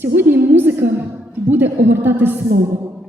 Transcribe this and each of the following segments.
Сьогодні музика буде огортати слово,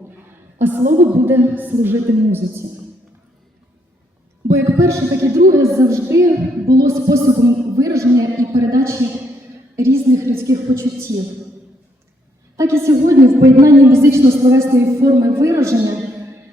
а слово буде служити музиці. Бо як перше, так і друге завжди було способом вираження і передачі різних людських почуттів. Так і сьогодні, в поєднанні музично-словесної форми вираження,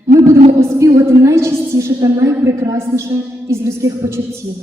ми будемо оспівувати найчистіше та найпрекрасніше із людських почуттів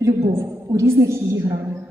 любов у різних її гранях.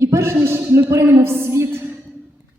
І перш ніж ми поринемо в світ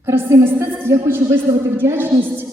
краси мистецтв, я хочу висловити вдячність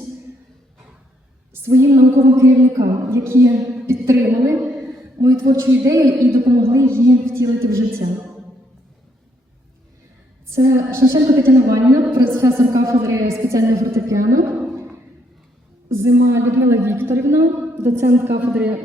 своїм науковим керівникам, які підтримали мою творчу ідею і допомогли її втілити в життя. Це Шевченко Тетяна Ванівна, професор кафедри спеціального фортепіано, Зима Людмила Вікторівна, доцент кафедри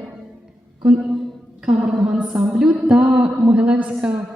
камерного ансамблю та Могилевська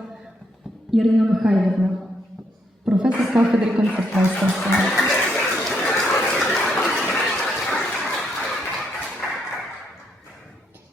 Ірина Михайлівна, професор кафедри концертмейстерства.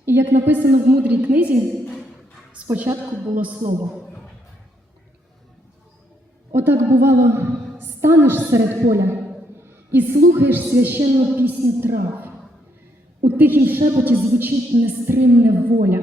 І як написано в мудрій книзі, спочатку було слово. Отак бувало, станеш серед поля і слухаєш священну пісню трав. У тихім шепоті звучить нестримне воля,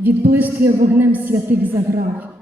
відблискує вогнем святих заграв.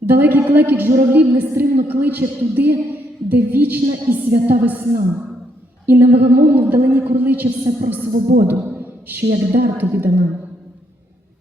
Далекий клекіт журавлів нестримно кличе туди, де вічна і свята весна, і невимовно вдалині курличе все про свободу, що як дар тобі дана.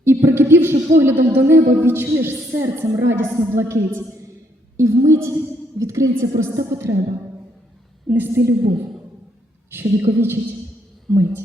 І, прикипівши поглядом до неба, відчуєш серцем радісну блакить, і вмить відкриється проста потреба нести любов, що віковічить мить.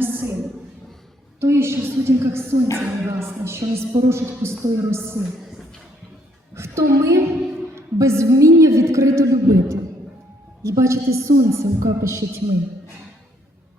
Пізнаємо краси? Тої, що в сутінках сонця не що не спорушить пустої роси. Хто ми без вміння відкрито любити і бачити сонце у капищі тьми?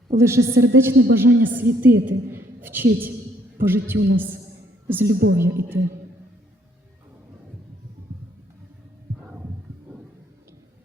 Лише сердечне бажання світити вчить по життю нас з любов'ю іти.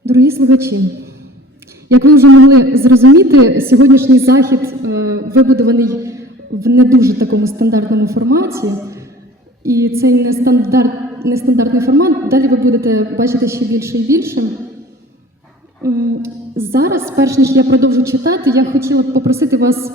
Дорогі слухачі, як ви вже могли зрозуміти, сьогоднішній захід е, вибудований в не дуже такому стандартному форматі. І цей нестандарт, нестандартний формат далі ви будете бачити ще більше і більше. Зараз, перш ніж я продовжу читати, я хотіла б попросити вас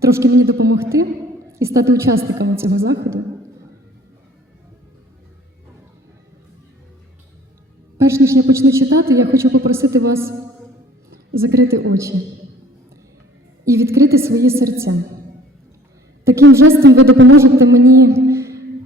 трошки мені допомогти і стати учасниками цього заходу. Перш ніж я почну читати, я хочу попросити вас закрити очі і відкрити свої серця. Таким жестом ви допоможете мені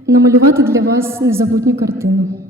намалювати для вас незабутню картину.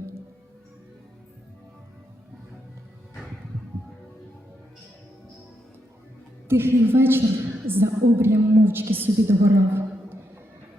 Тихий вечір за обрієм мовчки собі догорав.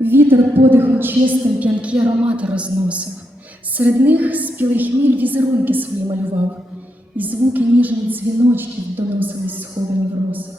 Вітер подихом чистим п'янкі аромати розносив. Серед них спілий хміль візерунки свої малював, і звуки ніжних дзвіночків доносились сховані в роз.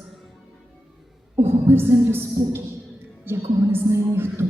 Охопив землю спокій, якого не знає ніхто.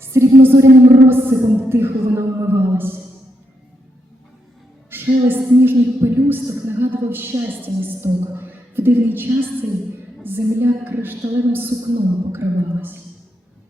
Срібнозоряним розсипом тихо вона вмивалась. Шелест ніжних пелюсток нагадував щастя місток. В дивний час цей земля кришталевим сукном покривалась.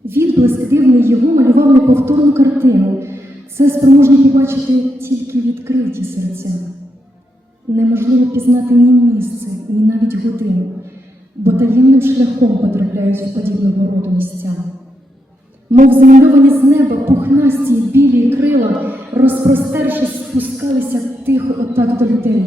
Відблиск дивний його малював неповторну картину. Це спроможні побачити тільки відкриті серця. Неможливо пізнати ні місце, ні навіть годину, бо таємним шляхом потрапляють в подібного роду місця. Мов замальовані з неба пухнасті й білі крила, розпростершись, спускалися тихо отак до людей.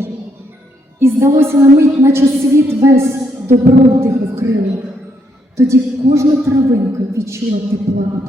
І здалося на мить, наче світ весь добром тихо вкрили. Тоді кожна травинка відчула тепла.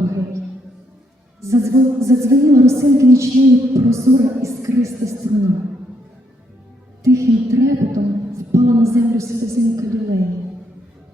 Задзв- Задзвеніла росинки нічної прозора іскриста струна. Тихим трепетом впала на землю сльозинка лілей.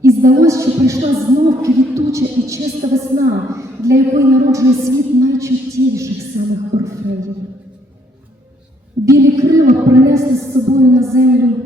І здалось, що прийшла знов квітуча і чиста весна, для якої народжує світ найчутіших самих орфеїв. Білі крила принесли з собою на землю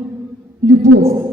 любов,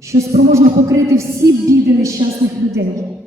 що спроможна покрити всі біди нещасних людей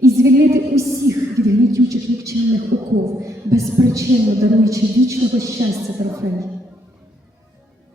і звільнити усіх від гнітючих нікчемних оков, безпричинно даруючи вічного щастя Трофеї.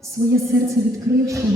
Своє серце відкривши,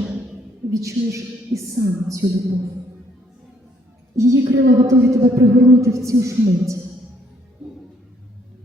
відчуєш і сам цю любов. Її крила готові тебе пригорнути в цю ж мить.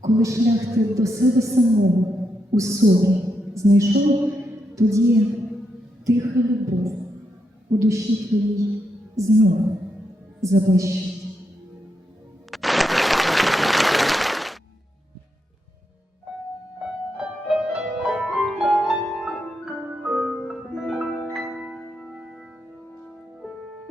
Коли шлях ти до себе самого у собі знайшов, тоді тиха любов у душі твоїй знову заблищить.